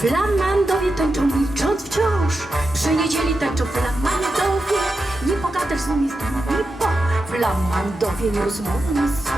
Flamandowie tańczą milcząc wciąż. Przy niedzieli tańczą flamandowie. Nie pogadasz z nimi z nimi po Flamandowie nierozmowni są.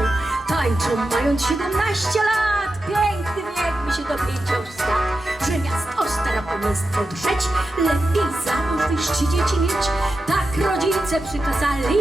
Tańczą mając 17 lat. Piękny wiek by się dowiedział świat Że miasto stara państwo drzeć Lepiej za mąż wyjście dzieci mieć. Tak rodzice przykazali.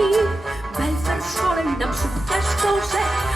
Belfer w szkole i na przykład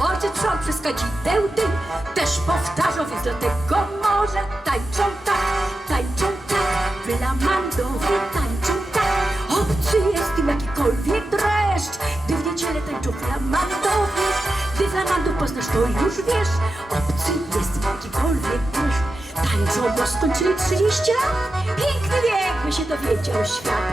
Ojciec szor przez kadzideł dym Też powtarzał, więc dlatego może Tańczą tak, tańczą tak. Flamandowie tańczą tak. Obcy jest im jakikolwiek dreszcz. Gdy w niedzielę tańczą flamandowie Gdy flamandów poznasz, to już wiesz. Obcy jest im jakikolwiek dreszcz. Tańczą, bo skończyli 30 lat. Piękny wiek, by się dowiedział świat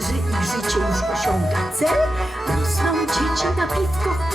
Że ich życie już osiąga cel. Rosną dzieci na piwko w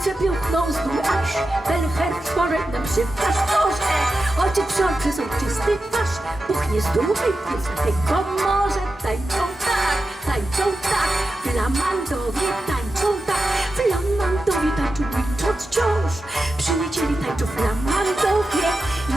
rodzice piąchną z dół Aż Belcher w szkole nam szybka że Ojciec przor przez czysty twarz. Puchnie z dumy, więc dlatego może Tańczą tak, tańczą tak. Flamandowie tańczą tak. Flamandowie tańczą milcząc wciąż. Przy niedzieli tańczą flamandowie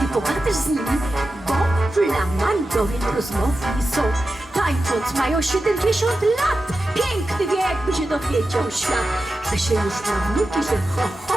Nie pogadasz z nimi, bo flamandowie rozmowni są. Tańcząc mają 70 lat Piękny wiek, by się dowiedział świat Że się już ma wnuki, że ho ho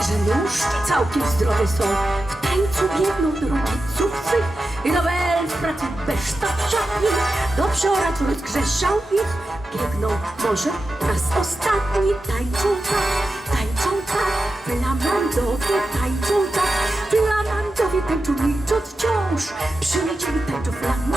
I że nóżki całkiem zdrowe są. W tańcu biegną do rodziców swych I do bel w pracy beszta w szatni Do przeoracz rozgrzeszał ich Biegną może raz ostatni Tańczą tak, tańczą tak Flamandowie tańczą tak Flamandowie tańczą milcząc wciąż Przy niedzieli tańczą flamandowie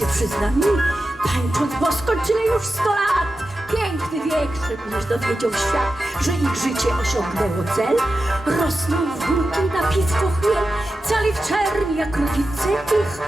rację przyzna mi Tańcząc, bo skończyli już sto lat. Piękny wiek, żebyś dowiedział świat Że ich życie osiągnęło cel. Rosną w górki na piwko chmiel Cali w czerni jak rodzice ich.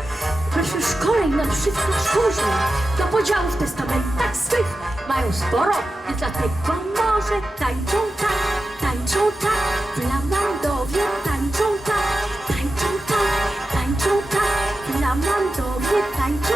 W szkole i na przykład szkółże Do podziału w testamentach swych. Mają sporo, więc dlatego może Tańczą tak, tańczą tak. Flamandowie tańczą tak Tańczą tak, tańczą tak. Flamandowie tańczą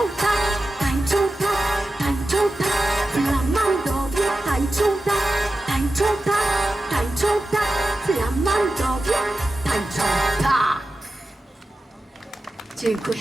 tak Flamandowie tańczą tak Dziękuję.